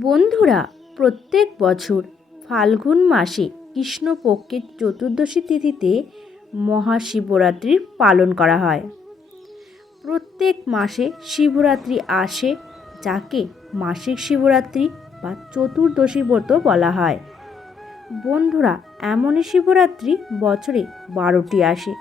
বন্ধুরা, প্রত্যেক বছর ফাল্গুন মাসে কৃষ্ণপক্ষের চতুর্দশী তিথিতে মহাশিবরাত্রির পালন করা হয়। প্রত্যেক মাসে শিবরাত্রি আসে, যাকে মাসিক শিবরাত্রি বা চতুর্দশী ব্রত বলা হয়। বন্ধুরা, এমনই শিবরাত্রি বছরে বারোটি আসে।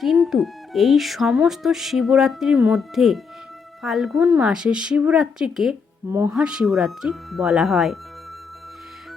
কিন্তু এই সমস্ত শিবরাত্রির মধ্যে ফাল্গুন মাসের শিবরাত্রিকে মহাশিবরাত্রি বলা হয়।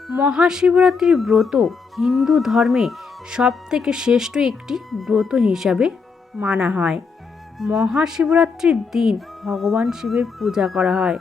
মহাশিবরাত্রির ব্রত হিন্দু ধর্মে সবথেকে শ্রেষ্ঠ একটি ব্রত হিসাবে মানা হয়। মহাশিবরাত্রির দিন ভগবান শিবের পূজা করা হয়।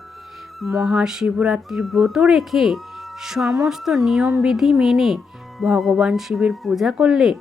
মহাশিবরাত্রির ব্রত রেখে সমস্ত নিয়মবিধি মেনে ভগবান শিবের পূজা করলে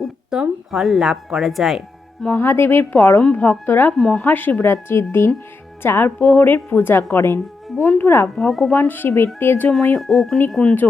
উত্তম ফল লাভ করা যায়। মহাদেবের পরম ভক্তরা মহাশিবরাত্রির দিন চার প্রহরের পূজা করেন। বন্ধুরা, ভগবান শিবের তেজময়ী অগ্নিকুঞ্জ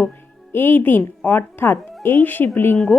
এই দিন, অর্থাৎ এই শিবলিঙ্গ,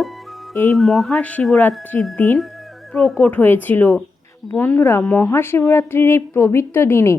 এই মহাশিবরাত্রির দিন প্রকট হয়েছিল। বন্ধুরা, মহাশিবরাত্রির এই পবিত্র দিনে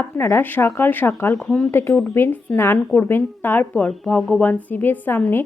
আপনারা সকাল সকাল ঘুম থেকে উঠবেন, স্নান করবেন, তারপর ভগবান শিবের সামনে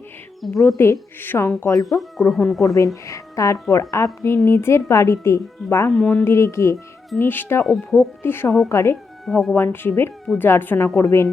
ব্রতের সংকল্প গ্রহণ করবেন। তারপর আপনি নিজের বাড়িতে বা মন্দিরে গিয়ে নিষ্ঠা ও ভক্তি সহকারে ভগবান শিবের পূজা অর্চনা করবেন।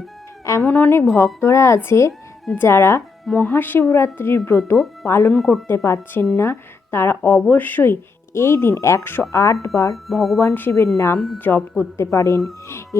এমন অনেক ভক্তরা আছে যারা মহাশিবরাত্রির ব্রত পালন করতে পারছেন না। তারা অবশ্যই এই দিন একশো আট বার ভগবান শিবের নাম জপ করতে পারেন।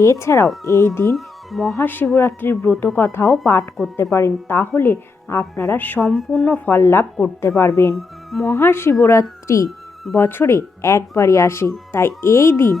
এছাড়াও এই দিন মহাশিবরাত্রির ব্রত কথাও পাঠ করতে পারেন। তাহলে আপনারা সম্পূর্ণ ফল লাভ করতে পারবেন। মহাশিবরাত্রি বছরে একবারই আসে। তাই এই দিন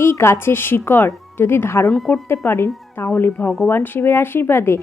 এই গাছের শিকড় যদি ধারণ করতে পারেন, তাহলে ভগবান শিবের আশীর্বাদে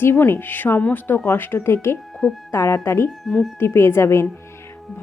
জীবনে সমস্ত কষ্ট থেকে খুব তাড়াতাড়ি মুক্তি পেয়ে যাবেন।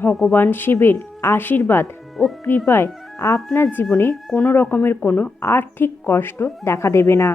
ভগবান শিবের আশীর্বাদ ও কৃপায় আপনার জীবনে কোনো রকমের কোনো আর্থিক কষ্ট দেখা দেবে না।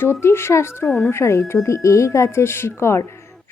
জ্যোতিষশাস্ত্র অনুসারে যদি এই গাছের শিকড়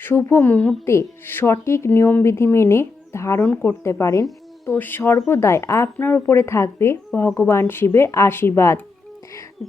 শুভ মুহূর্তে সঠিক নিয়মবিধি মেনে ধারণ করতে পারেন, তো সর্বদাই আপনার উপরে থাকবে ভগবান শিবের আশীর্বাদ।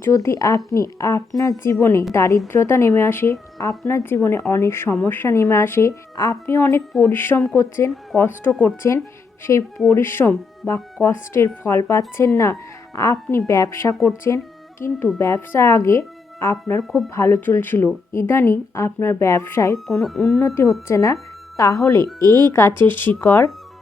যদি আপনি আপনার জীবনে দারিদ্রতা নেমে আসে, আপনার জীবনে অনেক সমস্যা নেমে আসে, আপনি অনেক পরিশ্রম করছেন, কষ্ট করছেন, সেই পরিশ্রম বা কষ্টের ফল পাচ্ছেন না। আপনি ব্যবসা করছেন, কিন্তু ব্যবসা আগে আপনার খুব ভালো চলছিল। ইদানিং আপনার ব্যবসায় কোনো উন্নতি হচ্ছে না। তাহলে এই গাছের শিকড়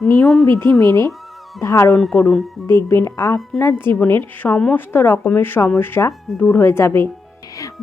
নিয়মবিধি মেনে ধারণ করুন। দেখবেন আপনার জীবনের সমস্ত রকমের সমস্যা দূর হয়ে যাবে।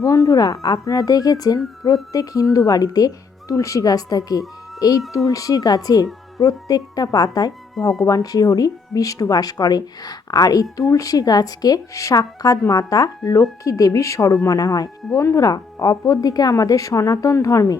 বন্ধুরা, আপনারা দেখেছেন প্রত্যেক হিন্দু বাড়িতে তুলসী গাছ থাকে। এই তুলসী গাছের প্রত্যেকটা পাতায় ভগবান শ্রীহরি বিষ্ণু বাস করে। আর এই তুলসী গাছকে সাক্ষাৎ মাতা লক্ষ্মী দেবীর স্বরূপ মানা হয়। বন্ধুরা, অপরদিকে আমাদের সনাতন ধর্মে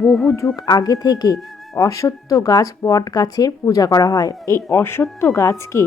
বহু যুগ আগে থেকে অসত্য গাছ বট গাছের পূজা করা হয়। এই অসত্য গাছকে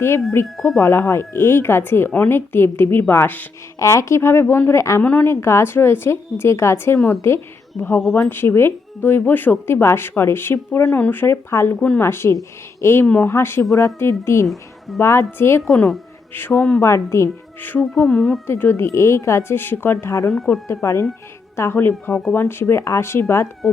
দেব বৃক্ষ বলা হয়। এই গাছে অনেক দেবদেবীর বাস। একইভাবে বন্ধুরা, এমন অনেক গাছ রয়েছে যে গাছের মধ্যে ভগবান শিবের দৈব শক্তি বাস করে। শিবপুরাণ অনুসারে ফাল্গুন মাসের এই মহাশিবরাত্রির দিন বা যে কোনো সোমবার দিন শুভ মুহূর্তে যদি এই গাছের শিকড় ধারণ করতে পারেন, তাহলে ভগবান শিবের আশীর্বাদ ও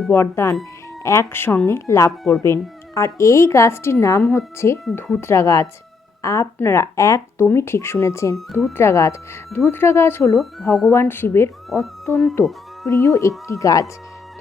বরদান একসঙ্গে লাভ করবেন। আর এই গাছটির নাম হচ্ছে ধুতরা গাছ আপনারা একদমই ঠিক শুনেছেন ধুতরা গাছ ধুতরা গাছ হলো ভগবান শিবের অত্যন্ত প্রিয় একটি গাছ।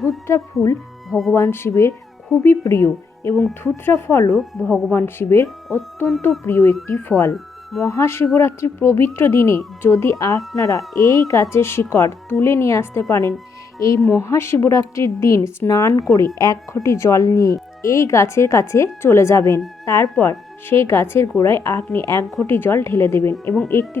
ধুতরা ফুল ভগবান শিবের খুবই প্রিয় এবং ধুতরা ফলও ভগবান শিবের অত্যন্ত প্রিয় একটি ফল। মহাশিবরাত্রি পবিত্র দিনে যদি আপনারা এই গাছের শিকড় তুলে নিয়ে আসতে পারেন এই মহাশিবরাত্রির দিন স্নান করে এক ঘটি জল নিয়ে এই গাছের কাছে চলে যাবেন। তারপর সেই গাছের গোড়ায় আপনি এক ঘটি জল ঢেলে দেবেন এবং একটি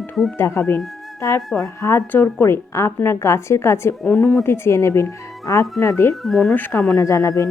ধূপ দেখাবেন। তারপর হাত জোর করে আপনার গাছের কাছে অনুমতি চেয়ে নেবেন, আপনাদের মনস্কামনা জানাবেন।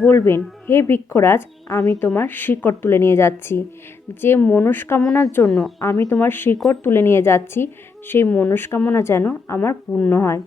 বলবেন, হে বৃক্ষরাজ, আমি তোমার শিকড় তুলে নিয়ে যাচ্ছি। যে মনস্কামনার জন্য আমি তোমার শিকড় তুলে নিয়ে যাচ্ছি, সেই মনস্কামনা যেন আমার পূর্ণ হয়।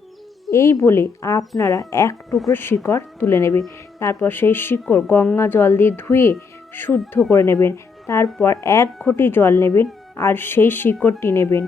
এই বলে আপনারা এক টুকরো শিকড় তুলে নেবে তারপর সেই শিকড় গঙ্গা জল দিয়ে ধুয়ে শুদ্ধ করে নেবেন। তারপর এক ঘটি জল নেবেন আর সেই শিকড়টি নেবেন।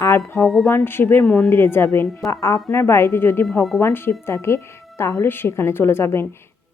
আর ভগবান শিবের মন্দিরে যাবেন বা আপনার বাড়িতে যদি ভগবান শিব থাকে, তাহলে সেখানে চলে যাবেন।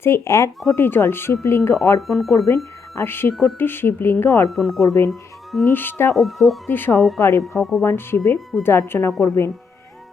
সেই এক ঘটি জল শিবলিঙ্গে অর্পণ করবেন আর শিকড়টি শিবলিঙ্গে অর্পণ করবেন। নিষ্ঠা ও ভক্তি সহকারে ভগবান শিবের পূজা অর্চনা করবেন।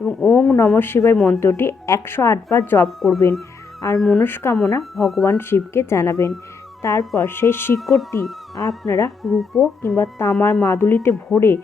এবং ওম নম শিবায় মন্ত্রটি একশো আটবার জপ করবেন আর মনস্কামনা ভগবান শিবকে জানাবেন। তারপর সেই শিকড়টি আপনারা রূপো কিংবা তামার মাদুলিতে ভরে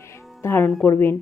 ধারণ করবেন।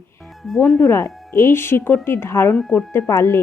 বন্ধুরা, এই শিকড়টি ধারণ করতে পারলে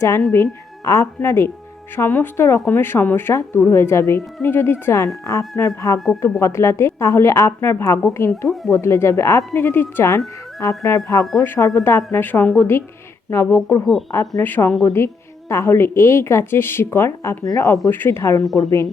জানবেন আপনাদের সমস্ত রকমের সমস্যা দূর হয়ে যাবে। আপনি যদি চান আপনার ভাগ্যকে বদলাতে, তাহলে আপনার ভাগ্য কিন্তু বদলে যাবে। আপনি যদি চান আপনার ভাগ্য সর্বদা আপনার সঙ্গ দিক নবগ্রহ আপনার সঙ্গ দিক, তাহলে এই গাছের শিকড় আপনারা অবশ্যই ধারণ করবেন।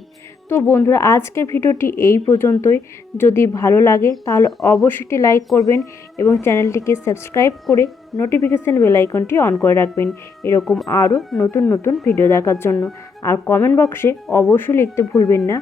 তো বন্ধুরা, আজকের ভিডিওটি এই পর্যন্তই। যদি ভালো লাগে, তাহলে অবশ্যই একটি লাইক করবেন এবং চ্যানেলটিকে সাবস্ক্রাইব করে নোটিফিকেশান বেল আইকনটি অন করে রাখবেন। এরকম আরও নতুন নতুন ভিডিও দেখার জন্য। আর কমেন্ট বক্সে অবশ্যই লিখতে ভুলবেন না।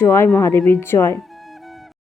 জয় মহাদেবীর জয়।